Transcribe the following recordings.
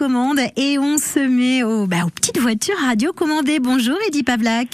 commande et on se met aux, bah, aux petites voitures radiocommandées. Bonjour Eddy Pavlak.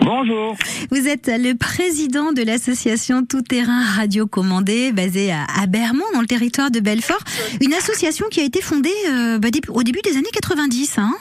Bonjour. Vous êtes le président de l'association Tout Terrain Radio Commandé, basée à, Bermond, dans le territoire de Belfort. Une association qui a été fondée euh, bah, au début des années 90. Hein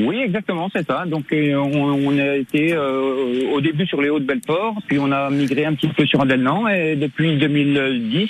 Oui, exactement, c'est ça. Donc, euh, on, on a été euh, au début sur les Hauts de Belfort, puis on a migré un petit peu sur Adelnan, et depuis 2010,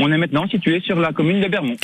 on est maintenant situé sur la commune de Bermont.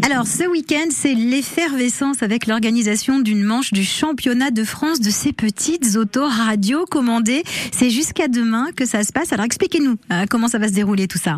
Alors, ce week-end, c'est l'effervescence avec l'organisation d'une manche du championnat de France de ces petites autos radio commandées. C'est jusqu'à demain que ça se passe. Alors, expliquez-nous euh, comment ça va se dérouler tout ça.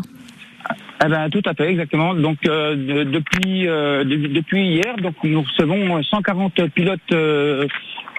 Eh ben, tout à fait, exactement. Donc, euh, de- depuis euh, de- depuis hier, donc nous recevons 140 pilotes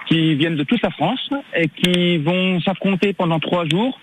qui viennent de toute la France et qui vont s'affronter pendant trois jours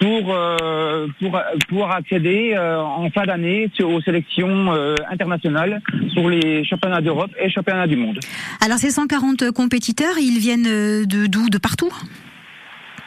pour euh, pour pouvoir accéder euh, en fin d'année aux sélections euh, internationales sur les championnats d'Europe et championnats du monde. Alors, ces 140 compétiteurs, ils viennent euh, de d'où? De partout?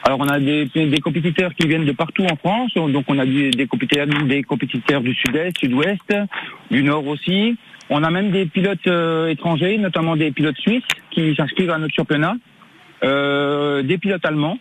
Alors, on a des, des compétiteurs qui viennent de partout en France. Donc, on a des, des compétiteurs, des compétiteurs du sud-est, sud-ouest, du nord aussi. On a même des pilotes euh, étrangers, notamment des pilotes suisses qui s'inscrivent à notre championnat, euh, des pilotes allemands.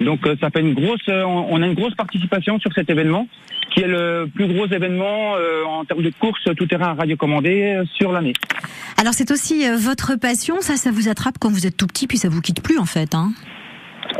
Donc, euh, ça fait une grosse, euh, on a une grosse participation sur cet événement, qui est le plus gros événement euh, en termes de course tout-terrain radiocommandé euh, sur l'année. Alors, c'est aussi votre passion. Ça, ça vous attrape quand vous êtes tout petit, puis ça vous quitte plus, en fait. Hein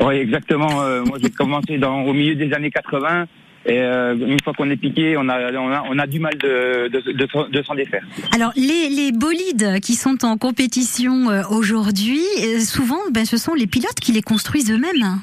Oui, exactement. Euh, moi, j'ai commencé dans, au milieu des années 80. Et euh, une fois qu'on est piqué, on a, on a, on a du mal de, de, de, s'en- de s'en défaire. Alors, les, les bolides qui sont en compétition aujourd'hui, souvent, ben, ce sont les pilotes qui les construisent eux-mêmes.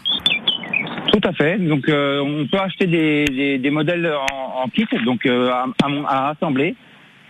Tout à fait. Donc, euh, on peut acheter des, des, des modèles en, en kit, donc euh, à, à, assembler.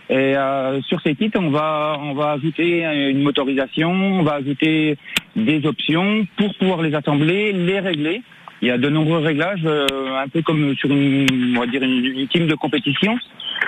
Et euh, sur ces kits, on va, on va ajouter une motorisation, on va ajouter des options pour pouvoir les assembler, les régler. Il y a de nombreux réglages, euh, un peu comme sur une, on va dire une, une team de compétition.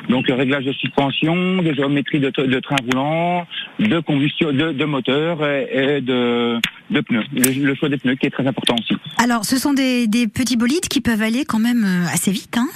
Donc, réglage de suspension, de géométrie de, de train roulant, de combustion, de, de moteur et de, de pneus. Le, le choix des pneus qui est très important aussi. Alors, ce sont des, des petits bolides qui peuvent aller quand même euh, assez vite. Hein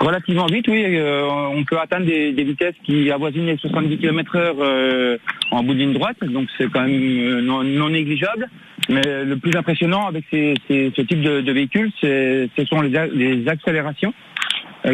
Relativement vite, oui. euh, on peut atteindre des, des vitesses qui avoisinent les 70 km heure euh, en bout de ligne droite, donc c'est quand même non, non négligeable. Mais le plus impressionnant avec ces, ces- ce type de, de véhicules, ce sont les, accélérations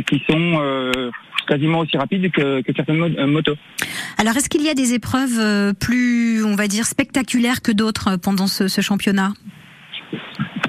qui sont euh, quasiment aussi rapides que, que certaines euh, motos. Alors, est-ce qu'il y a des épreuves euh, plus, on va dire, spectaculaires que d'autres euh, pendant ce, ce championnat?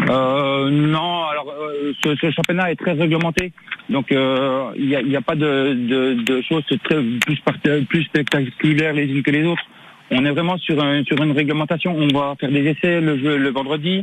Euh, non, alors euh, ce, ce championnat est très réglementé, donc euh, il n'y a, il y a pas de, de, de choses très plus spectaculaires les unes que les autres. On est vraiment sur, un, sur une réglementation. On va faire des essais le, jeu, le vendredi.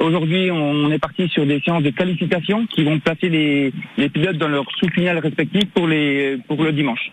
Aujourd'hui, on est parti sur des séances de qualification qui vont placer les, les pilotes dans leur sous-finale respectif pour, les, pour le dimanche.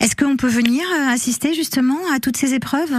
Est-ce qu'on peut venir euh, assister justement à toutes ces épreuves?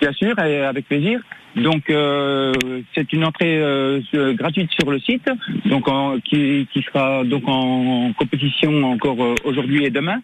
Bien sûr, avec plaisir. Donc euh, c'est une entrée euh, gratuite sur le site, donc en- qui, qui sera donc en, compétition encore aujourd'hui et demain,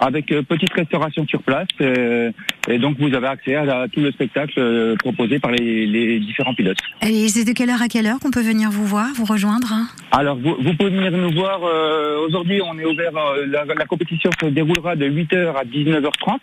avec euh, petite restauration sur place. euh, et donc vous avez accès à, la- tout le spectacle euh, proposé par les, les différents pilotes. Et c'est de quelle heure à quelle heure qu'on peut venir vous voir, vous rejoindre hein? Alors vous, vous pouvez venir nous voir. euh, aujourd'hui, on est ouvert. euh, la, la compétition se déroulera de 8h à 19h30.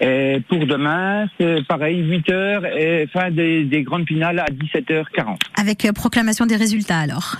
Et pour demain, c'est pareil, 8h et fin des, des grandes finales à 17h40. Avec proclamation des résultats alors.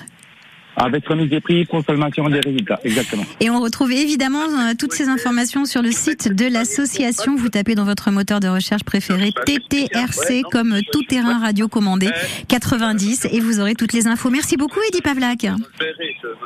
Avec remise des prix, proclamation des résultats, exactement. Et on retrouve évidemment euh, toutes ces informations sur le site de l'association. Vous tapez dans votre moteur de recherche préféré TTRC comme tout terrain radio commandé 90 et vous aurez toutes les infos. Merci beaucoup Eddy Pavlak.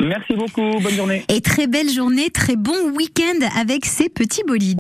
Merci beaucoup, bonne journée. Et très belle journée, très bon week-end avec ces petits bolides.